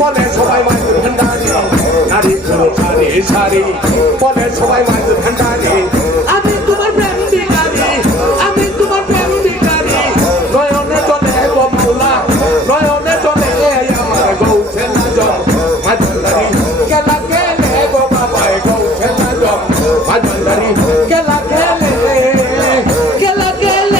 বলে সবাই মায়ের ভান্ডারে। নারী পুরুষ সারে সারে। বলে সবাই মায়ের ভান্ডারে।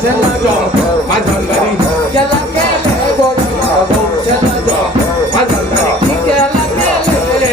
셀라죠 마산가리 갤라갤레 고리마 봄 셀라죠 마산가리 갤라갤레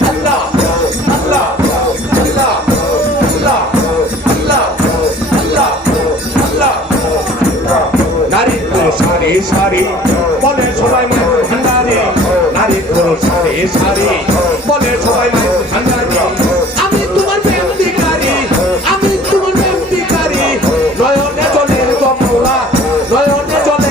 할라 할라 할라 할라 할라 할라 할라 나리 그 사리 사리. 뻔해 소라이면 한다리. 나리 그 사리 사리.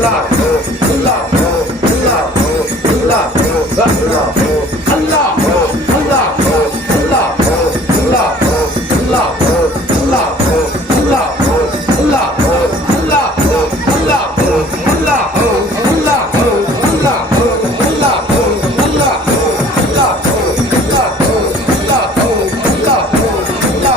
辣嗯。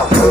out.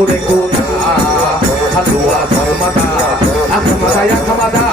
করে কোনা হালুয়া ধর্মাদা আহমাদা আহমাদা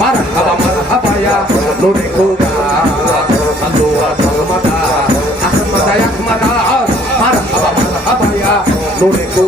মারহাবা মারহাবা ইয়া নূরে কোনা হালুয়া ধর্মাদা আহমাদা আহমাদা মারহাবা মারহাবা ইয়া নূরে কোনা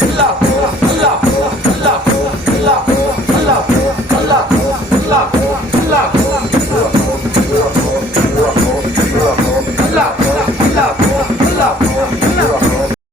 كلها.